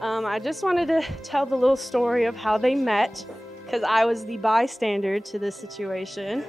Um, I just wanted to tell the little story of how they met because I was the bystander to this situation.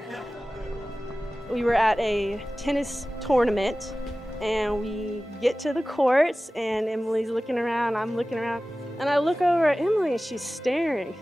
We were at a tennis tournament and we get to the courts and Emily's looking around, I'm looking around, and I look over at Emily and she's staring.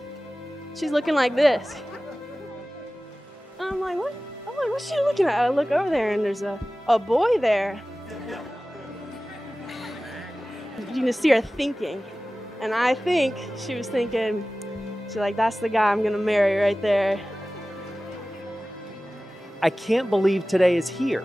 She's looking like this. I'm like, what? I'm like, what's she looking at? I look over there and there's a, a boy there. You can see her thinking. And I think she was thinking, she's like, that's the guy I'm gonna marry right there. I can't believe today is here.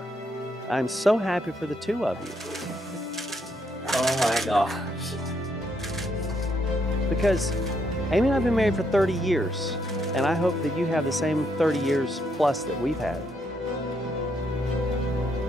I'm so happy for the two of you. Oh my gosh. Because Amy and I have been married for 30 years, and I hope that you have the same 30 years plus that we've had.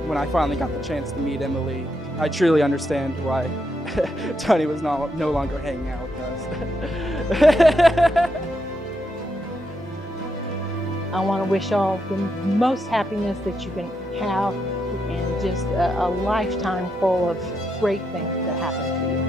When I finally got the chance to meet Emily, I truly understand why Tony was no, no longer hanging out with us. I want to wish all the most happiness that you can have and just a, a lifetime full of great things that happen to you.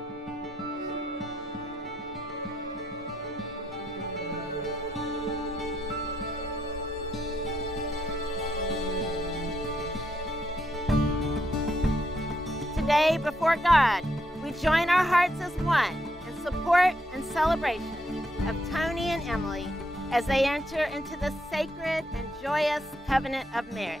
Today, before God, we join our hearts as one in support and celebration of Tony and Emily as they enter into the sacred and joyous covenant of marriage.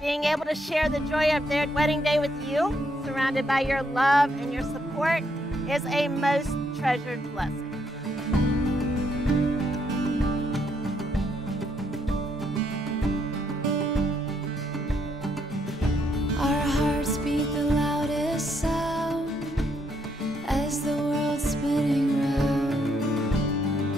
Being able to share the joy of their wedding day with you, surrounded by your love and your support, is a most treasured blessing.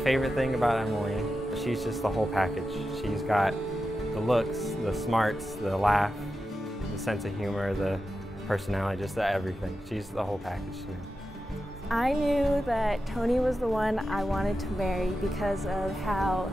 Favorite thing about Emily, she's just the whole package. She's got the looks, the smarts, the laugh, the sense of humor, the personality, just the everything. She's the whole package to me. I knew that Tony was the one I wanted to marry because of how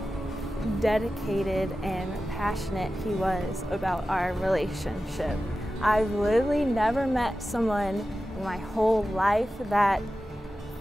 dedicated and passionate he was about our relationship. I've literally never met someone in my whole life that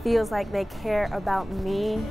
feels like they care about me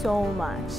so much.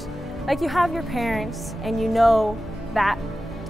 Like you have your parents and you know that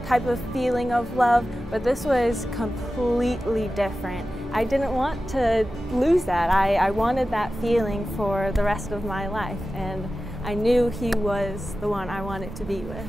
type of feeling of love, but this was completely different. I didn't want to lose that. I, I wanted that feeling for the rest of my life, and I knew he was the one I wanted to be with.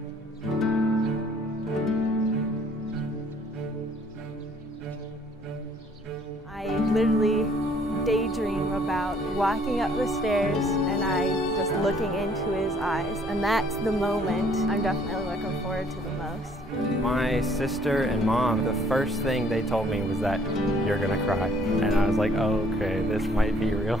Daydream about walking up the stairs and I just looking into his eyes. And that's the moment I'm definitely looking forward to the most. My sister and mom, the first thing they told me was that you're gonna cry. And I was like, oh, okay, this might be real.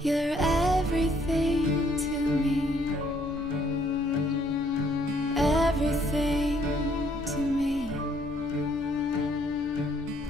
You're everything to me. Everything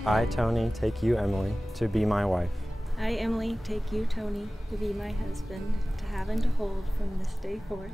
I, Tony, take you, Emily, to be my wife. I, Emily, take you, Tony, to be my husband, to have and to hold from this day forth,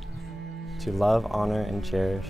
To love, honor, and cherish,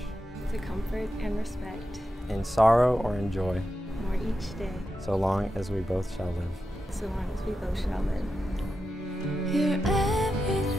to comfort and respect, in sorrow or in joy, more each day, so long as we both shall live. so long as we both shall live. You're everything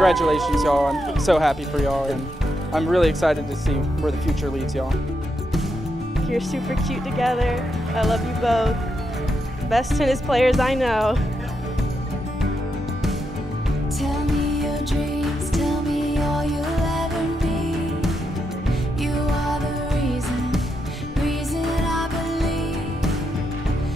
Congratulations, y'all. I'm so happy for y'all, and I'm really excited to see where the future leads y'all. You're super cute together. I love you both. Best tennis players I know.